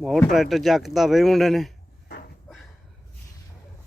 ਬਹੁਤ ਟਰੈਕਟਰ ਚੱਕਦਾ ਬਈ ਮੁੰਡੇ ਨੇ।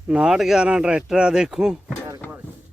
911 ਟਰੈਕਟਰ ਆ ਦੇਖੋ।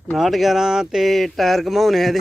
911 ਤੇ ਟਾਇਰ ਘਮਾਉਣੇ ਆ ਇਹਦੇ।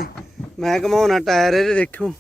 ਮੈਂ ਘਮਾਉਣਾ ਟਾਇਰ ਇਹਦੇ ਦੇਖੋ।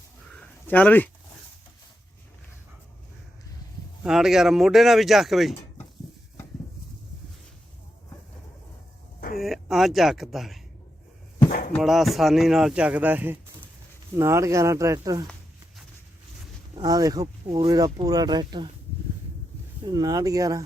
ਚੱਲ ਵੀ। 911 ਮੋਢੇ ਨਾਲ ਵੀ ਚੱਕ ਬਈ। ਤੇ ਆ ਚੱਕਦਾ ਬੜਾ ਆਸਾਨੀ ਨਾਲ ਚੱਕਦਾ ਇਹ। 911 ਟਰੈਕਟਰ। ਆ ਦੇਖੋ, ਪੂਰੇ ਦਾ ਪੂਰਾ ਟਰੈਕਟਰ। 911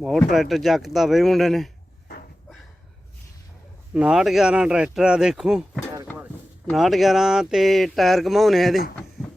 ਬਹੁਤ ਟਰੈਕਟਰ ਚੱਕਦਾ ਬਈ ਮੁੰਡੇ ਨੇ। 911 ਟਰੈਕਟਰ ਆ ਦੇਖੋ। 911 ਤੇ ਟਾਇਰ ਘਮਾਉਣੇ ਆ ਇਹਦੇ।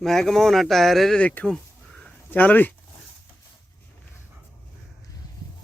ਮੈਂ ਘਮਾਉਣਾ ਟਾਇਰ ਇਹਦੇ ਦੇਖੋ। ਚੱਲ ਵੀ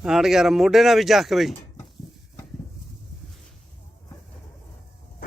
911 ਮੋਢੇ ਨਾਲ ਵੀ ਚੱਕ ਬਈ।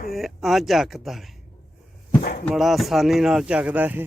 ਤੇ ਆ ਚੱਕਦਾ ਵੇ ਬੜਾ ਆਸਾਨੀ ਨਾਲ ਚੱਕਦਾ ਇਹ।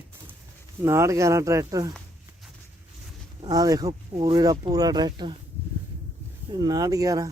911 ਟਰੈਕਟਰ। ਆ ਦੇਖੋ ਪੂਰੇ ਦਾ ਪੂਰਾ ਟਰੈਕਟਰ। 911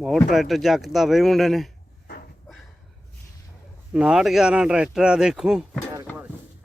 ਬਹੁਤ ਟਰੈਕਟਰ ਚੱਕਦਾ ਬਈ ਮੁੰਡੇ ਨੇ। 911 ਟਰੈਕਟਰ ਆ ਦੇਖੋ।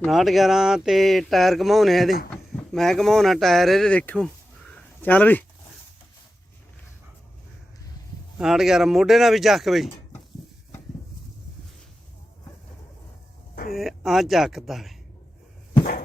911 ਤੇ ਟਾਇਰ ਘਮਾਉਣੇ ਆ ਇਹਦੇ। ਮੈਂ ਘਮਾਉਣਾ ਟਾਇਰ ਇਹਦੇ ਦੇਖੋ। ਚੱਲ ਵੀ। 911 ਮੋਢੇ ਨਾਲ ਵੀ ਚੱਕ ਬਈ। ਤੇ ਆ ਚੱਕਦਾ ਵੇ।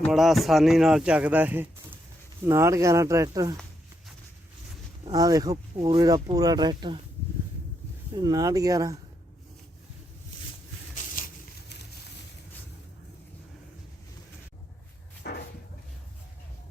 ਬੜਾ ਆਸਾਨੀ ਨਾਲ ਚੱਕਦਾ ਇਹ। 911 ਟਰੈਕਟਰ। ਆ ਦੇਖੋ, ਪੂਰੇ ਦਾ ਪੂਰਾ ਟਰੈਕਟਰ। 911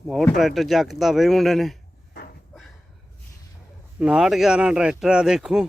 ਬਹੁਤ ਟਰੈਕਟਰ ਚੱਕਦਾ ਬਈ ਮੁੰਡੇ ਨੇ। 911 ਟਰੈਕਟਰ ਆ ਦੇਖੋ।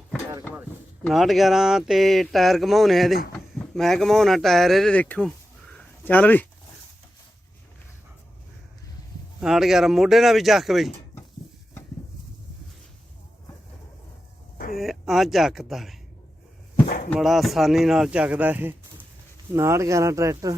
911 ਤੇ ਟਾਇਰ ਘਮਾਉਣੇ ਆ ਇਹਦੇ। ਮੈਂ ਘਮਾਉਣਾ ਟਾਇਰ ਇਹਦੇ ਦੇਖੋ। ਚੱਲ ਵੀ 911 ਮੋਢੇ ਨਾਲ ਵੀ ਚੱਕ ਬਈ। ਤੇ ਆ ਚੱਕਦਾ ਬੜਾ ਆਸਾਨੀ ਨਾਲ ਚੱਕਦਾ ਇਹ। 911 ਟਰੈਕਟਰ।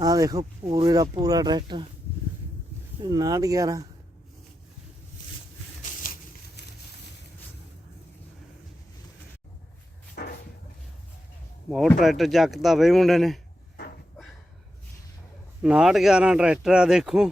ਆ ਦੇਖੋ, ਪੂਰੇ ਦਾ ਪੂਰਾ ਟਰੈਕਟਰ। 911 ਬਹੁਤ ਟਰੈਕਟਰ ਚੱਕਦਾ ਬਈ ਮੁੰਡੇ ਨੇ। 911 ਟਰੈਕਟਰ ਆ, ਦੇਖੋ।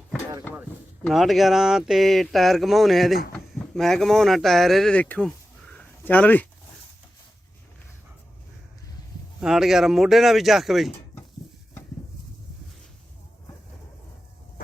911 ਤੇ ਟਾਇਰ ਘਮਾਉਣੇ ਆ ਇਹਦੇ। ਮੈਂ ਘਮਾਉਣਾ ਟਾਇਰ ਇਹਦੇ, ਦੇਖੋ। ਚੱਲ ਵੀ 911 ਮੋਢੇ ਨਾਲ ਵੀ ਚੱਕ ਬਈ।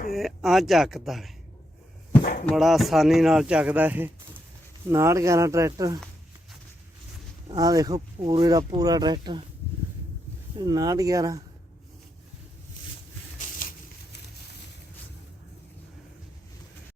ਤੇ ਆ ਚੱਕਦਾ ਵੇ ਬੜਾ ਆਸਾਨੀ ਨਾਲ ਚੱਕਦਾ ਇਹ। 911 ਟਰੈਕਟਰ। ਆ ਦੇਖੋ, ਪੂਰੇ ਦਾ ਪੂਰਾ ਟਰੈਕਟਰ। 911